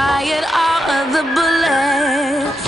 fired all of the bullets.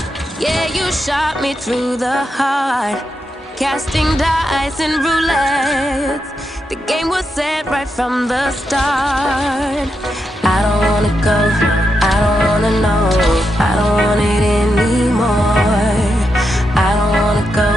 Yeah, you shot me through the heart, casting dice and roulette. The game was set right from the start. I don't wanna go, I don't wanna know, I don't want it anymore. I don't wanna go,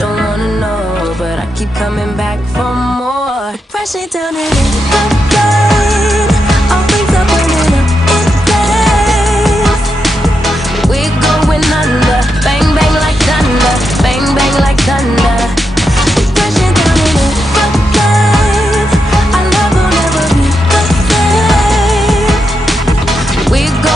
don't wanna know, but I keep coming back for more. Pressure down and in the blood.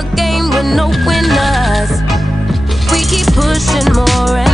a game with no winners. We keep pushing more.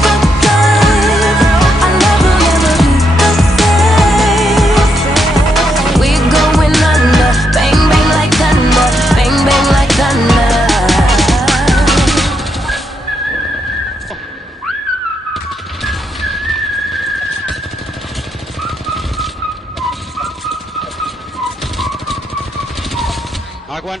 Knock one.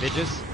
Bitches.